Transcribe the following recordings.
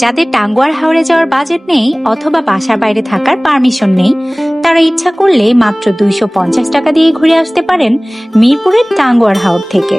যাদের টাঙ্গুয়ার হাওড়ে যাওয়ার বাজেট নেই অথবা বাসার বাইরে থাকার পারমিশন নেই, তারা ইচ্ছা করলে মাত্র দুইশো পঞ্চাশ টাকা দিয়ে ঘুরে আসতে পারেন মিরপুরের টাঙ্গুয়ার হাওড় থেকে।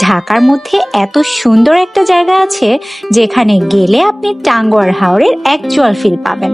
ঢাকার মধ্যে এত সুন্দর একটা জায়গা আছে যেখানে গেলে আপনি টাঙ্গুয়ার হাওড়ের অ্যাকচুয়াল ফিল পাবেন।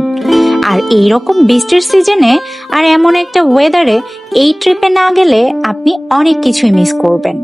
আর এইরকম বৃষ্টির সিজনে আর এমন একটা ওয়েদারে এই ট্রিপে না গেলে আপনি অনেক কিছুই মিস করবেন।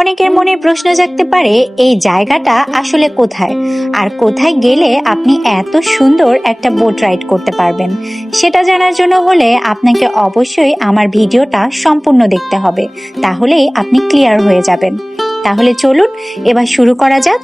অনেকের মনে প্রশ্ন জাগতে পারে, এই জায়গাটা আসলে কোথায়? আর কোথায় গেলে আপনি এত সুন্দর একটা বোট রাইড করতে পারবেন? সেটা জানার জন্য হলে আপনাকে অবশ্যই আমার ভিডিওটা সম্পূর্ণ দেখতে হবে। তাহলেই আপনি ক্লিয়ার হয়ে যাবেন। তাহলে চলুন, এবার শুরু করা যাক।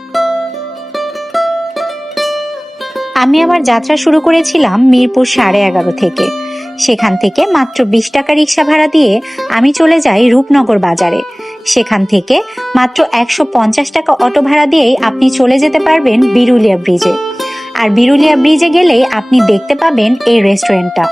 আমি আমার যাত্রা শুরু করেছিলাম মিরপুর সাড়ে এগারো থেকে। সেখান থেকে মাত্র বিশ টাকা রিক্সা ভাড়া দিয়ে আমি চলে যাই রূপনগর বাজারে। সেখান থেকে মাত্র একশো পঞ্চাশ টাকা অটো ভাড়া দিয়েই আপনি চলে যেতে পারবেন বিরুলিয়া ব্রিজে। আর বিরুলিয়া ব্রিজে গেলেই আপনি দেখতে পাবেন এই রেস্টুরেন্টটা।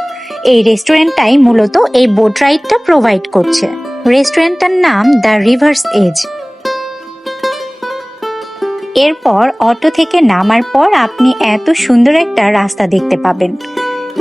এই রেস্টুরেন্টটাই মূলত এই বোট রাইডটা প্রোভাইড করছে। রেস্টুরেন্টটার নাম দ্য রিভার্স এজ এরপর অটো থেকে নামার পর আপনি এত সুন্দর একটা রাস্তা দেখতে পাবেন।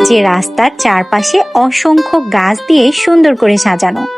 যে রাস্তার চারপাশে অসংখ্য গাছ দিয়ে সুন্দর করে সাজানো।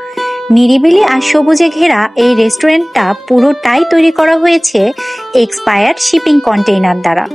নিরিবিলি আর সবুজে ঘেরা এই রেস্টুরেন্টটা পুরোটাই তৈরি করা হয়েছে এক্সপায়ার্ড শিপিং কন্টেইনার দ্বারা।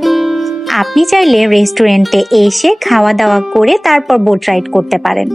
আপনি চাইলে রেস্টুরেন্টে এসে খাওয়া দাওয়া করে তারপর বোট রাইড করতে পারেন।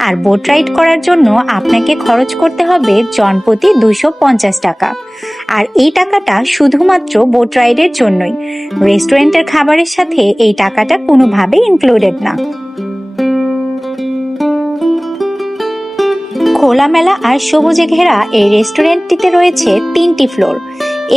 আর বোট রাইড করার জন্য আপনাকে খরচ করতে হবে জনপ্রতি দুশো পঞ্চাশ টাকা। আর এই টাকাটা শুধুমাত্র বোট রাইডের জন্যই। রেস্টুরেন্টের খাবারের সাথে এই টাকাটা কোনোভাবে ইনক্লুডেড না। খোলামেলা আর সবুজে ঘেরা এই রেস্টুরেন্টটিতে রয়েছে তিনটি ফ্লোর।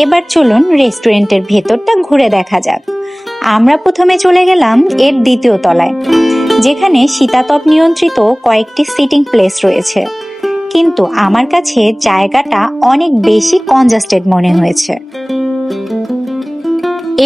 এবার চলুন রেস্টুরেন্টের ভেতরটা ঘুরে দেখা যাক। আমরা প্রথমে চলে গেলাম এর দ্বিতীয় তলায়, যেখানে শীতাতপ নিয়ন্ত্রিত কয়েকটি সিটিং প্লেস রয়েছে। কিন্তু আমার কাছে জায়গাটা অনেক বেশি কনজাস্টেড মনে হয়েছে।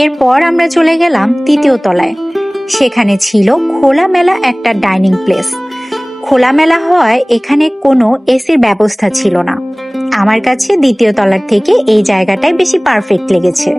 এরপর আমরা চলে গেলাম তৃতীয় তলায়, সেখানে ছিল খোলামেলা একটা ডাইনিং প্লেস। খোলামেলা হওয়ায় এখানে কোনো এসির ব্যবস্থা ছিল না। আমার কাছে দ্বিতীয় তলার থেকে এই জায়গাটাই বেশি পারফেক্ট লেগেছে।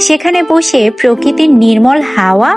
সেখানে বসে প্রকৃতির নির্মল হাওয়া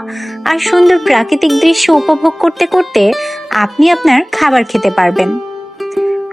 আর সুন্দর প্রাকৃতিক দৃশ্য উপভোগ করতে করতে আপনি আপনার খাবার খেতে পারবেন।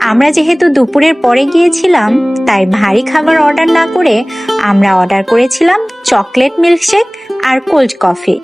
আমরা যেহেতু দুপুরের পরে গিয়েছিলাম, তাই ভারী খাবার অর্ডার না করে আমরা অর্ডার করেছিলাম চকলেট মিল্কশেক আর কোল্ড কফি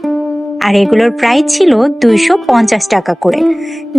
আর এগুলোর প্রাইস ছিল দুইশো পঞ্চাশ টাকা করে,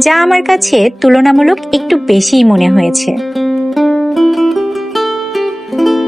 যা আমার কাছে তুলনামূলক একটু বেশিই মনে হয়েছে।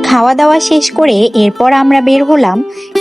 খাওয়া দাওয়া শেষ করে এরপর আমরা বের হলাম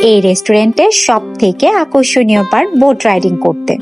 এই রেস্টুরেন্টের সব থেকে আকর্ষণীয় পার্ট বোট রাইডিং করতে।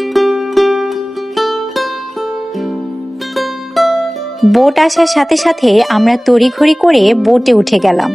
বোট আসার সাথে সাথে আমরা তড়িঘড়ি করে বোটে উঠে গেলাম।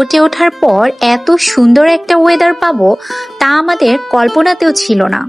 বোটে ওঠার পর এত সুন্দর একটা ওয়েদার পাবো তা আমাদের কল্পনাতেও ছিল না।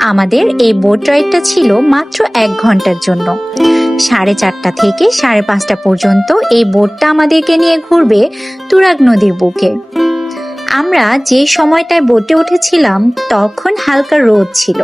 আমাদের এই বোট রাইডটা ছিল মাত্র এক ঘণ্টার জন্য। সাড়ে চারটা থেকে সাড়ে পাঁচটা পর্যন্ত এই বোটটা আমাদেরকে নিয়ে ঘুরবে তুরাগ নদীর বুকে। আমরা যে সময়টায় বোটে উঠেছিলাম তখন হালকা রোদ ছিল।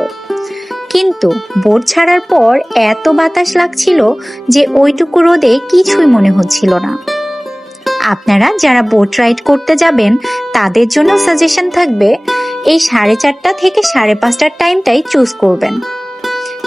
কিন্তু বোট ছাড়ার পর এত বাতাস লাগছিল যে ওইটুকু রোদে কিছুই মনে হচ্ছিল না। আপনারা যারা বোট রাইড করতে যাবেন, তাদের জন্য সাজেশন থাকবে, এই সাড়ে চারটা থেকে সাড়ে পাঁচটার টাইমটাই চুজ করবেন।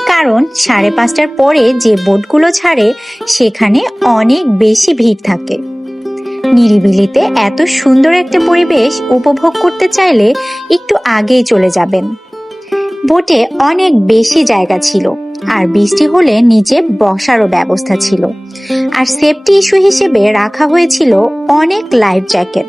কারণ সাড়ে পাঁচটার পরে যে বোটগুলো ছাড়ে, সেখানে অনেক বেশি ভিড় থাকে। নিরিবিলিতে এত সুন্দর একটা পরিবেশ উপভোগ করতে চাইলে একটু আগেই চলে যাবেন। বোটে অনেক বেশি জায়গা ছিল। আর বৃষ্টি হলে নিচে বসারও ব্যবস্থা ছিল। আর সেফটি ইস্যু হিসেবে রাখা হয়েছিল অনেক লাইফ জ্যাকেট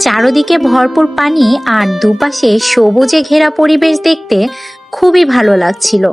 চারদিকে ভরপুর পানি আর দুপাশে সবুজে ঘেরা পরিবেশ দেখতে খুবই ভালো লাগছিল।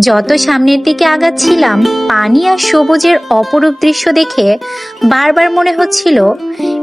যত সামনের দিকে আগাচ্ছিলাম, পানি আর সবুজের অপরূপ দৃশ্য দেখে বারবার মনে হচ্ছিল,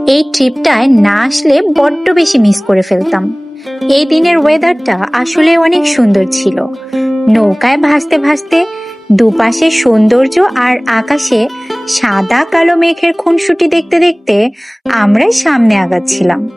এই ট্রিপটায় না আসলে বড্ড বেশি মিস করে ফেলতাম। এই দিনের ওয়েদারটা আসলে অনেক সুন্দর ছিল। নৌকায় ভাসতে ভাসতে দুপাশে সৌন্দর্য আর আকাশে সাদা কালো মেঘের খুনসুটি দেখতে দেখতে আমরা সামনে আগাচ্ছিলাম।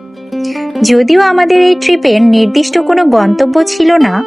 যদিও আমাদের এই ট্রিপের নির্দিষ্ট কোনো গন্তব্য ছিল না,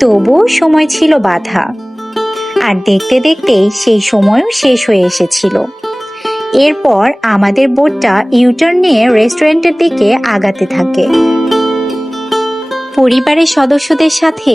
তবুও সময় ছিল বাধা। আর দেখতে দেখতেই সেই সময়ও শেষ হয়ে এসেছিল। এরপর আমাদের বোটটা ইউটার্ন নিয়ে রেস্টুরেন্টের দিকে আগাতে থাকে। পরিবারের সদস্যদের সাথে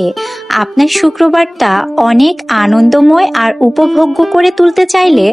আপনার শুক্রবারটা অনেক আনন্দময় আর উপভোগ্য করে তুলতে চাইলে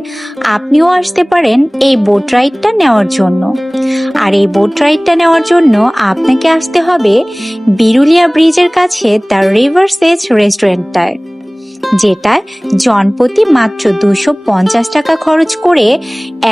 আপনিও আসতে পারেন এই বোট রাইডটা নেওয়ার জন্য। আর এই বোট রাইডটা নেওয়ার জন্য আপনাকে আসতে হবে বিরুলিয়া ব্রিজের কাছে দ্য রিভার সেজ রেস্টুরেন্টটায় যেটা জনপ্রতি মাত্র দুশো পঞ্চাশ টাকা খরচ করে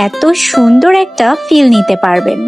এত সুন্দর একটা ফিল নিতে পারবেন।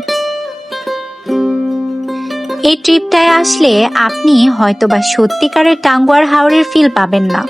এই ট্রিপটায় আসলে আপনি হয়তোবা সত্যিকারের টাঙ্গুয়ার হাওড়ের ফিল পাবেন না।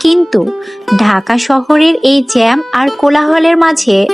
কিন্তু ঢাকা শহরের এই জ্যাম আর কোলাহলের মাঝে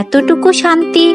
এতটুকু শান্তি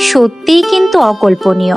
সত্যিই কিন্তু অকল্পনীয়।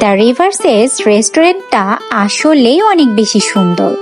দ্য রিভার্সেস রেস্টুরেন্টটা আসলেই অনেক বেশি সুন্দর।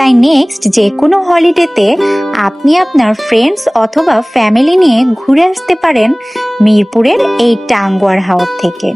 তাই নেক্সট যে কোনো হলিডেতে আপনি আপনার ফ্রেন্ডস অথবা ফ্যামিলি নিয়ে ঘুরে আসতে পারেন মিরপুরের এই টাঙ্গুয়ার হাওয়ার থেকে।